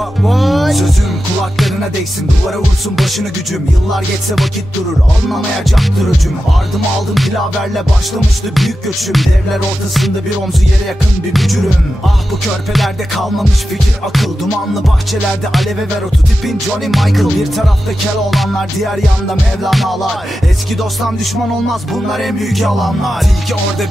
boy. Boy. Kulaklarına değsin Duvara vursun başını gücüm. Yıllar geçse vakit durur Anlamayacaktır öcüm Ardım aldım dilaverle başlamıştı büyük göçüm. Devler ortasında bir omzu yere yakın bir bücürüm. Ah bu körpelerde kalmamış fikir akıl. Dumanlı bahçelerde aleve ver otu. Tipin Johnny Michael. Bir tarafta kel olanlar diğer yanda Mevlana'lar. Eski dosttan düşman olmaz bunlar en büyük yalanlar. Tilki orada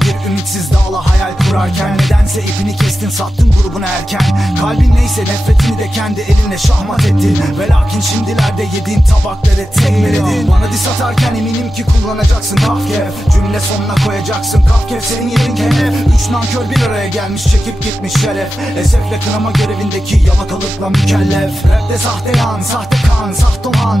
bir ümitsiz dağla hayal kurarken. Nedense ipini kestin sattın grubuna erken. Kalbin neyse nefretini de kendi elinle şahmat ettin Ve lakin şimdilerde yediğin tabakları tekmeledin Bana dis atarken eminim ki kullanacaksın kafkef Cümle sonuna koyacaksın kafkef senin yerin kenef Üç nankör bir araya gelmiş çekip gitmiş şeref. Esefle kınama görevindeki yalakalıkla mükellef. Rapte sahte yan, sahte kan, sahte olan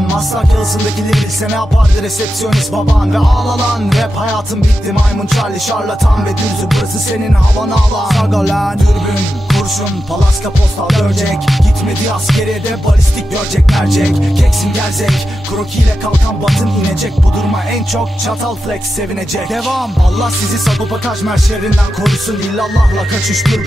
Maslak yazısındakileri bilse ne yapardı resepsiyonist baban? Ve ağla lan rap hayatım bitti. Maymun Charlie şarlatan ve düzü Burası senin havanı alan. Saga lan dürbün, kurşun, palaska postal görecek. Gitmedi askeriye de balistik görecek mercek. Keksin gerzek, krokiyle kalkan batın inecek. Bu duruma en çok çatal flex sevinecek. Devam. Allah sizi Sagopa Kajmer şerrinden korusun. İllallahla kaçıştır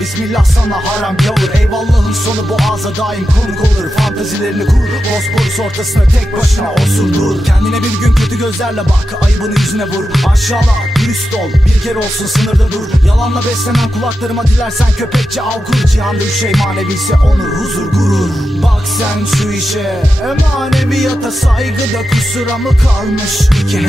Bismillah sana haram gavur Eyvallahın sonu boğaza daim konuk olur. Fantazilerini kur. Bosporus ortasına tek başına osurdur Kendine bir gün kötü gözlerle bak. Ayıbını yüzüne vur. Aşağıla dürüst ol Bir kere olsun sınırda dur. Yalanla beslenen kulaklarıma dilersen köpekçe av kur Cihanda üç şey maneviyse onur huzur gurur. Bak sen şu işe Emaneviyata saygıda kusura mı kalmış? İki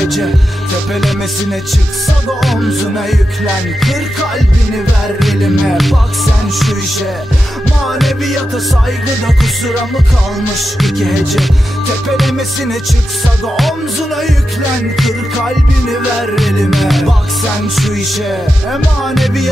hece Tepelemesine çıksa da omzuna yüklen. Kır kalbini ver elime. Bak sen şu işe Maneviyata saygıda kusura mı kalmış? İki hece Tepelemesine çıksa da omzuna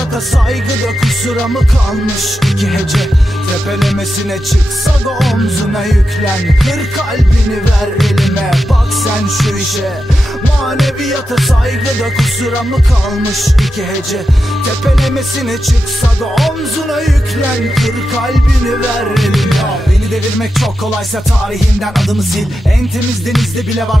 Emaneviyata saygıda kusura mı kalmış? İki hece Tepelemesine çıksa da omzuna yüklen. Kır kalbini ver elime Bak sen şu işe Maneviyata saygıda kusura mı kalmış iki hece. Tepelemesine çıksa da omzuna yüklen Kır kalbini ver elime Beni devirmek çok kolaysa tarihinden adımı sil. En temiz denizde bile var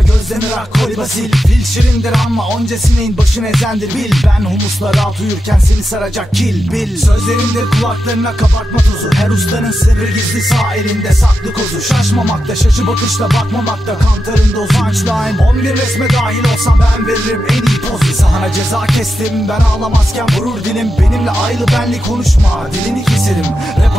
gözden ırak koli basil. Fil şirindir ama onca sineğin başını ezendir bil. Ben humusla rahat uyurken seni saracak kil bil. Sözlerimdir kulaklarına kabartma tozu Her ustanın sırrı gizli sağ elinde saklı kozu. Şaşmamakta şaşı bakışla bakmamakta Kantarın dozu punchline 11 resme dahil olsam ben veririm en iyi pozu. Sahana ceza kestim ben ağlamazken vurur dilim. Benimle aylı benli konuşma dilini keserim. Rap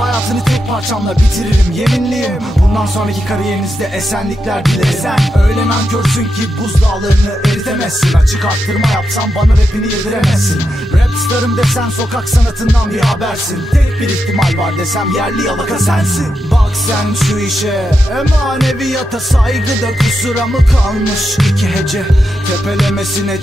hayatını tek parçamla bitiririm yeminliyim. Bundan sonraki kariyerinizde esenlikler dilerim Sen öyle nankörsün ki buzdağlarını eritemezsin. Açık arttırma yapsam bana rapini yediremezsin. Rap starım desen sokak sanatından bir habersin. Tek bir ihtimal var desem yerli yalaka sensin sen şu işe emaneviyata saygıda kusura mı kalmış iki hece? Tepelemesine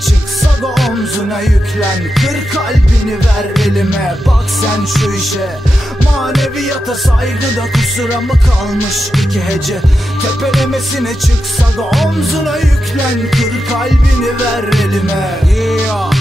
çıksa da omzuna yüklen Kır kalbini ver elime. Bak sen şu işe Maneviyata saygıda kusura mı kalmış iki hece? Tepelemesine çıksa da omzuna yüklen Kır kalbini ver elime. Yeah.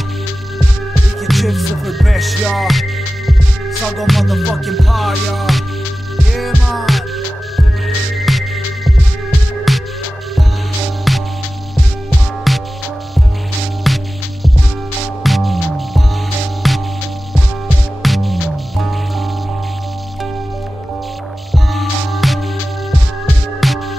İki çift sıfır beş ya. Sago motherfucking power ya Yeah man